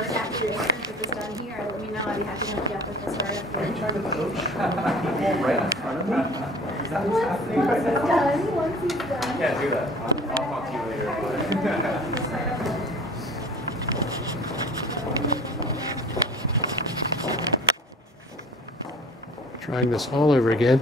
if your internship is done here, let me know. I'd be happy to help you out with this Are you or. trying to coach people right in front of me? Is that what's happening Once right he's now? done, once he's done. Can't do that. I'll, I'll talk to you later. Trying this all over again.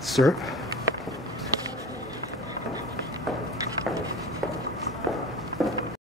Sir?